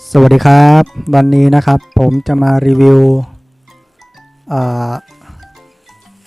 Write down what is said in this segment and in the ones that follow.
สวัสดีครับ วันนี้นะครับผมจะมารีวิว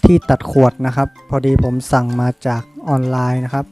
ที่ตัดขวดนะครับ พอดีผมสั่งมาจากออนไลน์นะครับ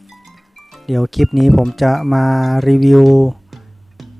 เดี๋ยวคลิปนี้ผมจะมารีวิว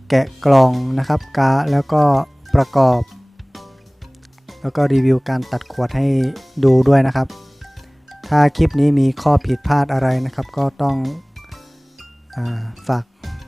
แกะกล่องนะครับกาแล้วก็ประกอบ แล้วก็รีวิวการตัดขวดให้ดูด้วยนะครับ ถ้าคลิปนี้มีข้อผิดพลาดอะไรนะครับ ก็ต้องอาฝาก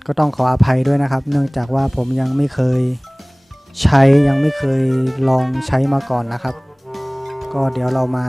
ก็ต้องขออภัยด้วยนะครับ เนื่องจากว่าผมยังไม่เคยใช้ยังไม่เคยลองใช้มาก่อนนะครับ ก็เดี๋ยวเรามา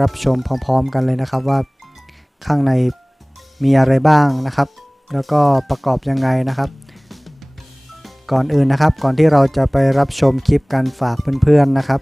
รับชมพร้อม ๆ กันเลยนะครับว่าข้างในมีอะไรบ้างนะครับ แล้วก็ประกอบยังไงนะครับ ก่อนอื่นนะครับ ก่อนที่เราจะไปรับชมคลิปกันฝากเพื่อนๆนะครับ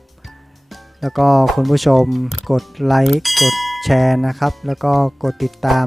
แล้วก็คุณผู้ชมกดไลค์กดแชร์นะครับ แล้วก็กดติดตาม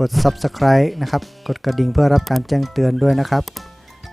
กด Subscribe นะครับ กดกระดิ่งเพื่อรับการแจ้งเตือนด้วยนะครับ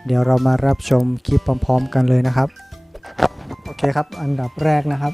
เดี๋ยวเรามารับชมคลิปพร้อมๆ กันเลยนะครับ โอเคครับ อันดับแรกนะครับ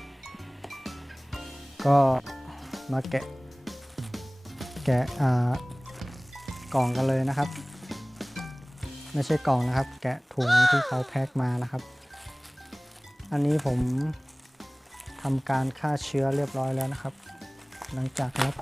ก็มาแกะ แกะอ่ากล่องกันเลยนะครับ ไม่ใช่กล่องนะครับ แกะถุงที่เขาแพ็คมานะครับ อันนี้ผมทำการฆ่าเชื้อเรียบร้อยแล้วนะครับ หลังจากรับ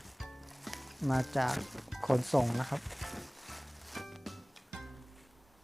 มาจาก ขนส่งนะครับ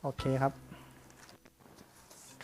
โอเคครับ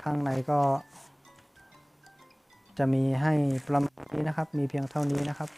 ข้างในก็ จะมีให้ประมาณนี้นะครับ มีเพียงเท่านี้นะครับ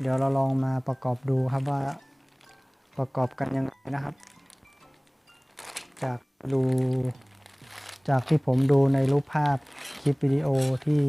เดี๋ยวเราลองมาประกอบดูครับว่าประกอบกันยังไงนะครับ จากดูจากที่ผมดูในรูปภาพคลิปวิดีโอที่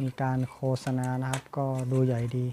มีการโฆษณานะครับ ก็ดูใหญ่ดี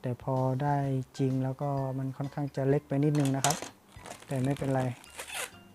แต่พอได้จริงแล้วก็มันค่อนข้างจะเล็กไปนิดนึงนะครับ แต่ไม่เป็นไร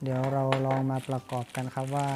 เดี๋ยวเราลองมาประกอบกันครับว่า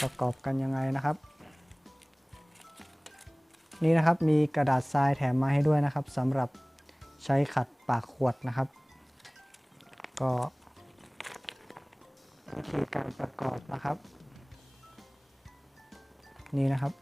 ประกอบกันยังไงนะครับ นี่นะครับมีกระดาษทรายแถมมาให้ด้วยนะครับสำหรับใช้ขัดปากขวดนะครับ ก็วิธีการประกอบนะครับ นี่นะครับ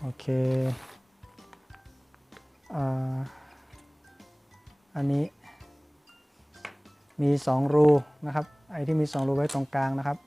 โอเค อันนี้มี 2 รูนะครับ ไอ้ที่มี 2 รูไว้ตรงกลางนะครับ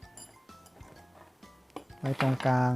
ไว้ตรงกลาง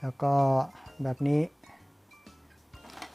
แล้วก็แบบนี้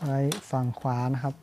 ไว้ฝั่งขวานะครับ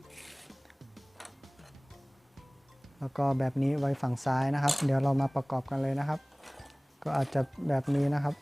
แล้วก็แบบนี้ไว้ฝั่งซ้ายนะครับ เดี๋ยวเรามาประกอบกันเลยนะครับ ก็อาจจะแบบนี้นะครับ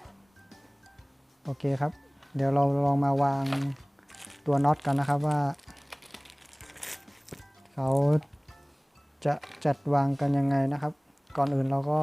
โอเคครับ เดี๋ยวเราลองมาวาง ตัวน็อตกันนะครับว่าเขาจะจัดวางกันยังไงนะครับ ก่อนอื่นเราก็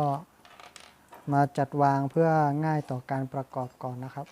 มาจัดวางเพื่อง่ายต่อการประกอบก่อนนะครับ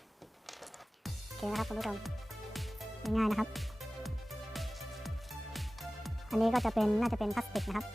โอเคนะครับคุณผู้ชมง่ายๆนะครับ อันนี้ก็จะเป็นน่าจะเป็นพลาสติกนะครับ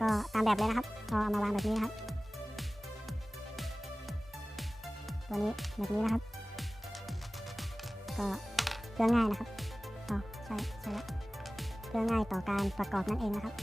ก็ตามแบบเลยนะครับก็เอามาวางแบบนี้นะครับ ตัวนี้แบบนี้นะครับ ก็ เพื่อง่ายนะครับอ๋อใช่ใช่แล้วเพื่อง่ายต่อการประกอบนั่นเองนะครับ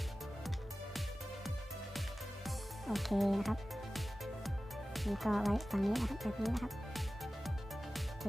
โอเคนะครับนี่ก็ไว้ฝั่งนี้นะครับแบบนี้นะครับโอเค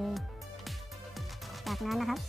จากนั้นนะครับ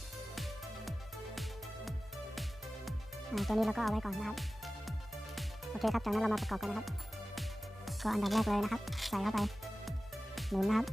ตัวนี้เราก็เอาไว้ก่อนนะครับ โอเคครับจากนั้นเรามาประกอบกันนะครับ ก็อันดับแรกเลยนะครับ ใส่เข้าไปหมุนนะครับ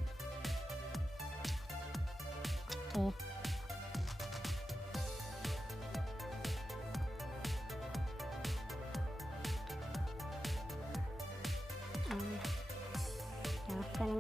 โอเค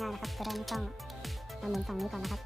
ง่ายๆนะครับ จะได้ไม่ต้องมาหมุนฝั่งนี้ก่อนนะครับ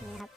นี่นะครับ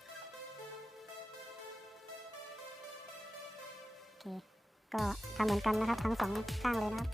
โอเค ก็ทำเหมือนกันนะครับ ทั้งสองข้างเลยนะครับ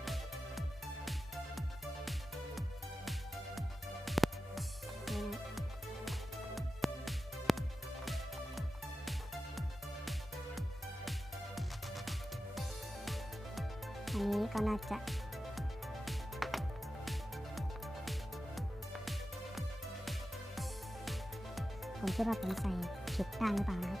ผมคิดว่าผมใส่ผิดด้านหรือเปล่านะครับ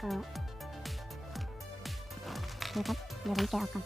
ก็นี่ครับ เดี๋ยวผมแกะออกก่อน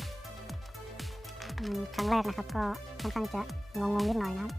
ครั้งแรกนะครับ ก็ค่อนข้างจะงงๆนิดหน่อยนะครับ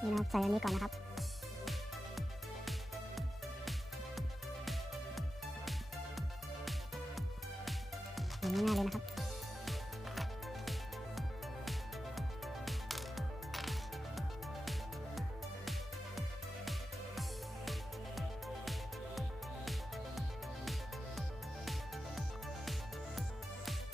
นี่นะครับ ใส่อันนี้ก่อนนะครับ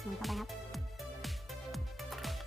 หมุนเข้าไปครับ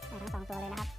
ใส่ทั้งสองตัวเลยนะครับ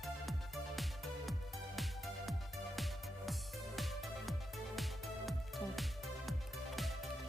โอเค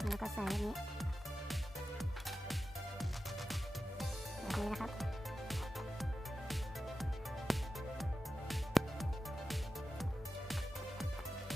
แล้วก็ใส่แบบนี้แบบนี้นะครับ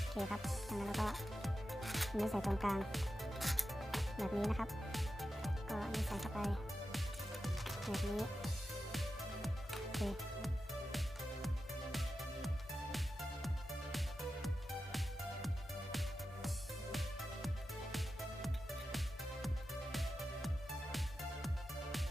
โอเคครับจากนั้นเราก็อันนี้ใส่ตรงกลางแบบนี้นะครับ แบบนี้โอเค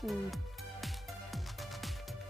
อืม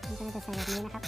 มันก็จะใส่แบบนี้นะครับ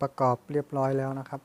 ประกอบเรียบร้อยแล้วนะครับ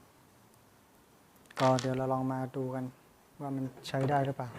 ก็เดี๋ยวเราลองมาดูกันว่ามันใช้ได้หรือเปล่า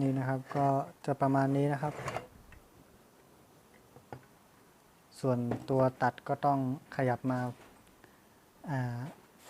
นี่นะครับก็จะประมาณนี้นะครับ ส่วนตัวตัดก็ต้องขยับมา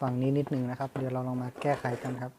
ฝั่งนี้นิดหนึ่งนะครับ เดี๋ยวเราลองมาแก้ไขกันครับ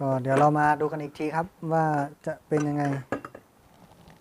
ก็เดี๋ยวเรามาดูกันอีกทีครับว่าจะเป็นยังไง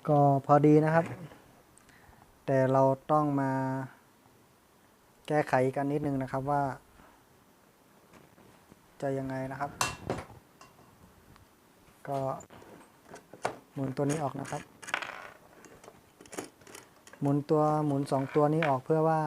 ก็พอดีนะครับ แต่เราต้องมาแก้ไขกันนิดนึงนะครับว่า จะยังไงนะครับ ก็หมุนตัวนี้ออกนะครับ หมุนตัวหมุนสองตัวนี้ออกเพื่อว่า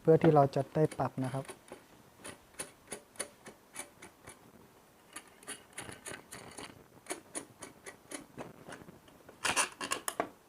เพื่อที่เราจะได้ปรับนะครับ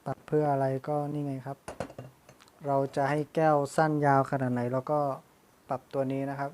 ก ตัด เพื่ออะไรก็นี่ไงครับ เราจะให้แก้วสั้นยาวขนาดไหนเราก็ปรับตัวนี้นะครับ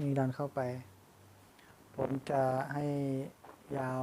นี่ดันเข้าไป ผมจะให้ยาว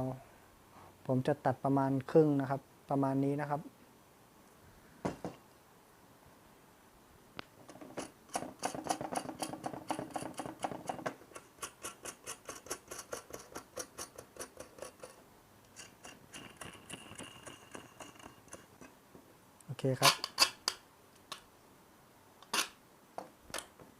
ผมจะตัดประมาณครึ่งนะครับ ประมาณนี้นะครับ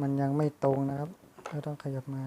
มันยังไม่ตรงนะครับก็ต้องขยับมา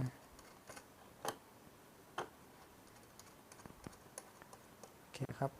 โอเคครับ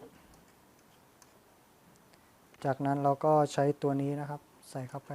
จากนั้นเราก็ใช้ตัวนี้นะครับ ใส่เข้าไป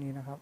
นี่นะครับ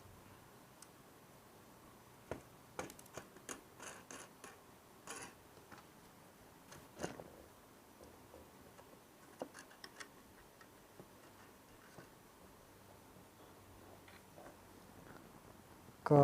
ก็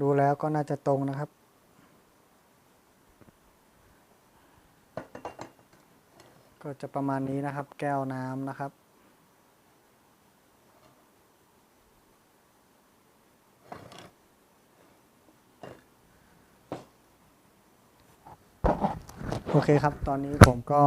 ดูแล้ว ก็น่าจะตรงนะครับ ก็จะประมาณนี้นะครับ แก้วน้ำนะครับโอเคครับ ตอนนี้ผมก็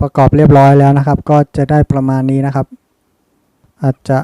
ประกอบเรียบร้อยแล้วนะครับ ก็จะได้ประมาณนี้นะครับ อาจจะ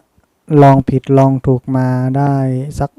ลองผิดลองถูกมาได้สัก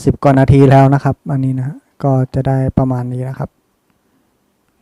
สิบกว่านาทีแล้วนะครับ อันนี้นะฮะก็จะได้ประมาณนี้นะครับ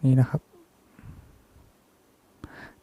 นี่นะครับ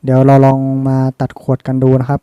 เดี๋ยวเราลองมาตัดขวดกันดูนะครับ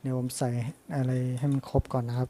เดี๋ยวผมใส่อะไรให้มันครบก่อนนะครับ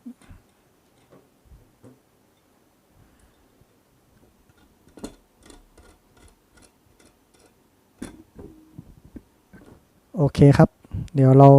โอเคครับ เดี๋ยวเรา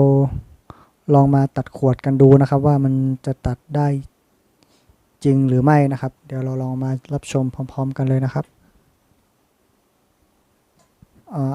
ลองมาตัดขวดกันดูนะครับ ว่ามันจะตัดได้จริงหรือไม่นะครับ เดี๋ยวเราลองมารับชมพร้อม ๆ กันเลยนะครับ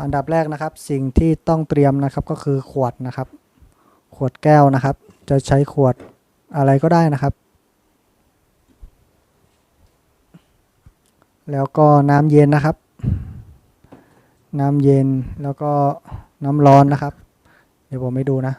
อันดับแรกนะครับสิ่งที่ต้องเตรียมนะครับก็คือขวดนะครับ ขวดแก้วนะครับ จะใช้ขวดอะไรก็ได้นะครับ แล้วก็น้ำเย็นนะครับ น้ำเย็นแล้วก็น้ำร้อนนะครับ เดี๋ยวผมไม่ดูนะ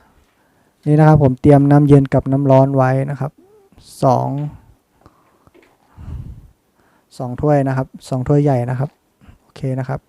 นี่นะครับผมเตรียมน้ำเย็นกับน้ำร้อนไว้นะครับสองสองถ้วยนะครับสองถ้วยใหญ่นะครับ โอเคนะครับ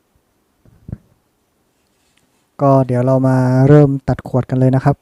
ก็เดี๋ยวเรามาเริ่มตัดขวดกันเลยนะครับ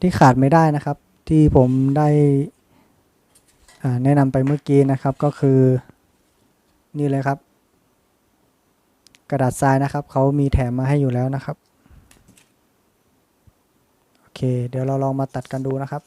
ที่ขาดไม่ได้นะครับ ที่ผมได้แนะนำไปเมื่อกี้นะครับก็คือนี่เลยครับ กระดาษทรายนะครับเขามีแถมมาให้อยู่แล้วนะครับ เค เดี๋ยวเราลองมาตัดกันดูนะครับ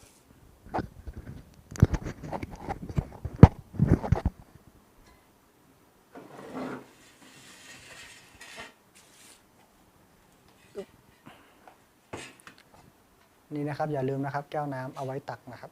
นี่นะครับอย่าลืมนะครับแก้วน้ำเอาไว้ตักนะครับ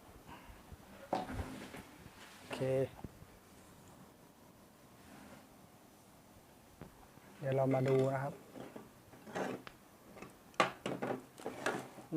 โอเค เดี๋ยวเรามาดูนะครับ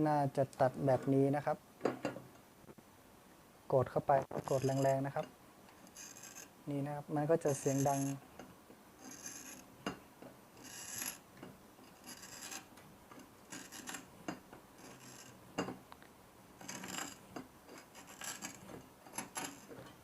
น่าจะตัดแบบนี้นะครับ กดเข้าไปกดแรงๆนะครับ นี่นะครับมันก็จะเสียงดัง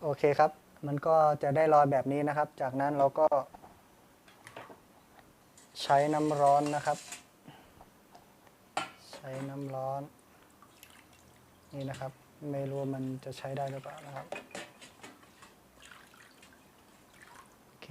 โอเคครับ มันก็จะได้รอยแบบนี้นะครับ จากนั้นเราก็ใช้น้ำร้อนนะครับ น้ำร้อน นี่นะครับ ไม่รู้มันจะใช้ได้หรือเปล่านะครับ โอเค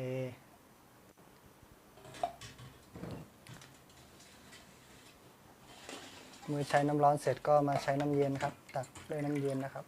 มือใช้น้ำร้อนเสร็จก็มาใช้น้ำเย็นครับ ตักด้วยน้ำเย็นนะครับ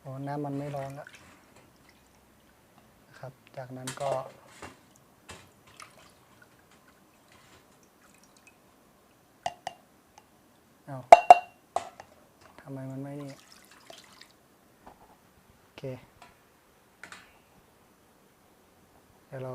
โอ้น้ำมันไม่ร้อนแล้วนะครับ จากนั้นก็ เอาทำไมมันไม่นี่ โอเค เดี๋ยวเรา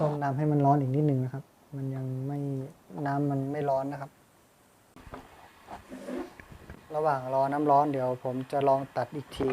ต้มน้ำให้มันร้อนอีกนิดหนึ่งนะครับ มันยังไม่น้ำมันไม่ร้อนนะครับ ระหว่างรอน้ำร้อนเดี๋ยวผมจะลองตัดอีกที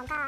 ผมก็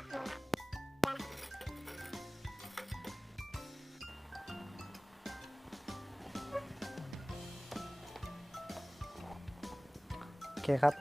โอเคครับ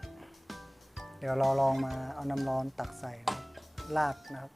เดี๋ยวเราลองมาเอาน้ำร้อนตักใส่นะครับลาดนะครับ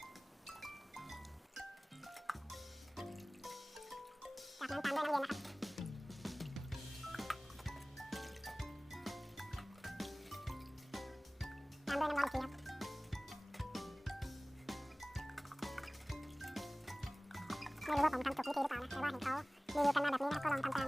ไม่รู้ว่าผมทำถูกวิธีหรือเปล่านะแต่ว่าเห็นเขารีวิวกันมาแบบนี้นะก็ลองทำตาม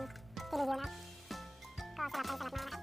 ที่รีวิวนะก็สลับไปสลับมานะครับ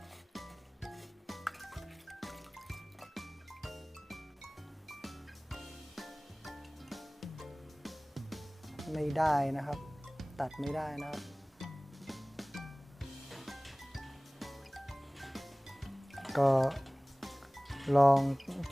ไม่ได้นะครับ ตัดไม่ได้นะครับก็ลอง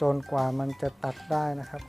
จนกว่ามันจะตัดได้นะครับ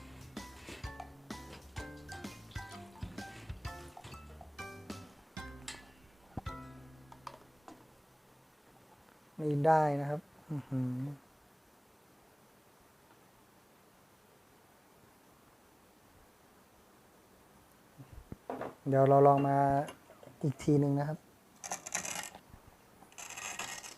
ได้นะครับเดี๋ยวเราลองมาอีกทีหนึ่งนะครับ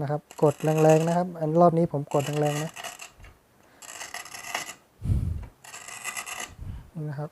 นะครับ กดแรงๆนะครับ อันรอบนี้ผมกดแรงๆนะนะครับ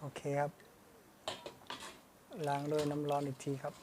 โอเคครับ ล้างด้วยน้ำร้อนอีก ทีครับ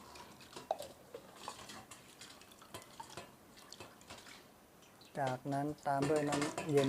จากนั้นตามด้วยน้ำเย็น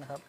นะครับ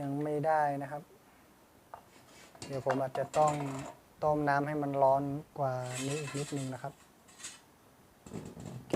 ยังไม่ได้นะครับ เดี๋ยวผมอาจจะต้องต้มน้ำให้มันร้อนกว่านี้อีกนิดนึงนะครับโอเค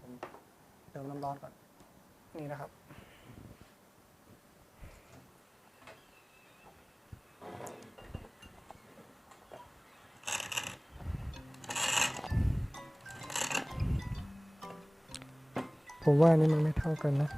ผมเติมน้ำร้อนก่อน นี่นะครับ ผมว่านี่มันไม่เท่ากันนะ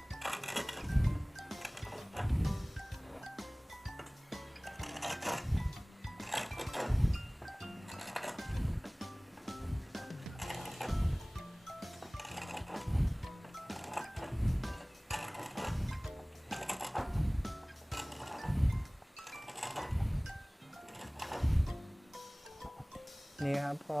นี่ครับก็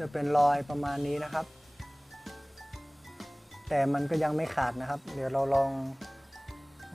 จะเป็นรอยประมาณนี้นะครับ แต่มันก็ยังไม่ขาดนะครับ เดี๋ยวเราลอง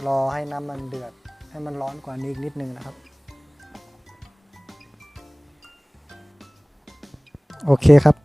รอให้น้ำมันเดือด ให้มันร้อนกว่านี้อีกนิดนึงนะครับ โอเคครับ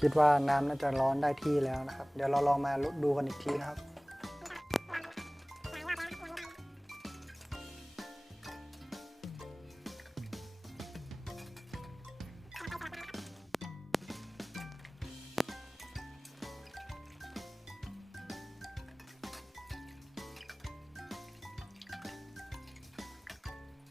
คิดว่าน้ำน่าจะร้อนได้ที่แล้วนะครับ เดี๋ยวเราลองมาดูกันอีกทีนะครับ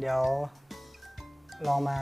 เดี๋ยวลองมา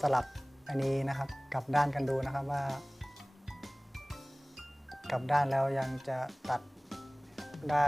สลับอันนี้นะครับกลับด้านกันดูนะครับว่า กลับด้านแล้วยังจะตัดได้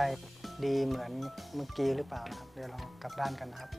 ดีเหมือนเมื่อกี้หรือเปล่านะครับ เดี๋ยวลองกลับด้านกันนะครับ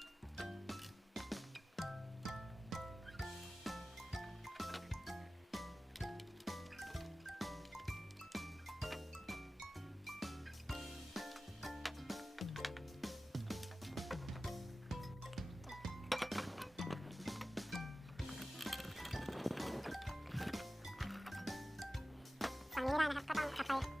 นี้ไม่ได้นะครับ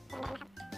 อกลับไปเหมือนเดิมครับ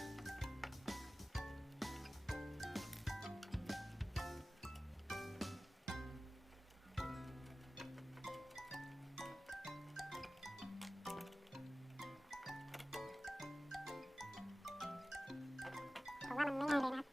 ผมว่ามันไม่ง่ายเลยนะครับ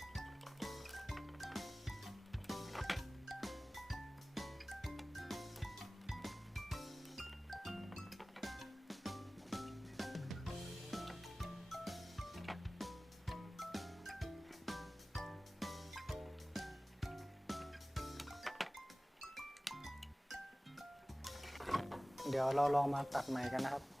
เดี๋ยวเราลองมาตัดใหม่กันนะครับ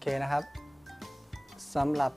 อเคนะครับสำหรับ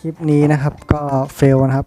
คลิปนี้นะครับก็เฟลนะครับ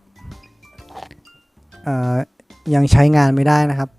ยังใช้งานไม่ได้นะครับ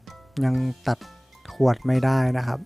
ยังตัดขวดไม่ได้นะครับ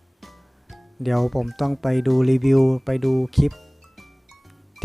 เดี๋ยวผมต้องไปดูรีวิว ไปดูคลิป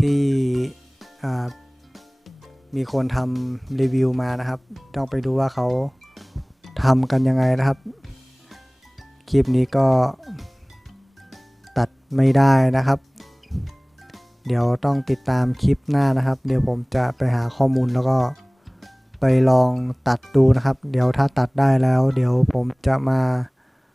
ที่มีคนทำรีวิวมานะครับ ต้องไปดูว่าเขาทำกันยังไงนะครับ คลิปนี้ก็ ไม่ได้นะครับ เดี๋ยวต้องติดตามคลิปหน้านะครับ เดี๋ยวผมจะไปหาข้อมูลแล้วก็ไปลองตัดดูนะครับ เดี๋ยวถ้าตัดได้แล้ว เดี๋ยวผมจะมา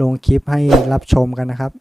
ลงคลิปให้รับชมกันนะครับ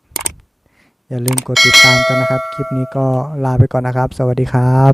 อย่าลืมกดติดตามกันนะครับ คลิปนี้ก็ลาไปก่อนนะครับ สวัสดีครับ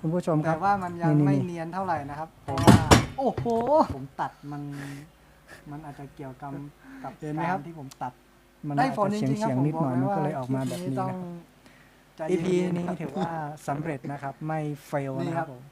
คุณผู้ชมคแต่รับ ว่ามันยังนี่ๆไม่เนียนเท่าไหร่นะครับ เพผมราะว่าว่า โอ้โห ผมตัดมัน มันอาจจะเกี่ยวกับกับเห็นไหมครับกาที่ผมตัด มันได้อาจผลจะจเฉียงริงๆครับเฉียงนิดหน่อยผมบมันกก็เลเลยยออกมาแบบนี้ต้อนะงครับ ใจ EP เย็ๆนี้ครับถือว่าสำเร็จนะครับ ไม่เฟลนี่นะคครัรับบ ผม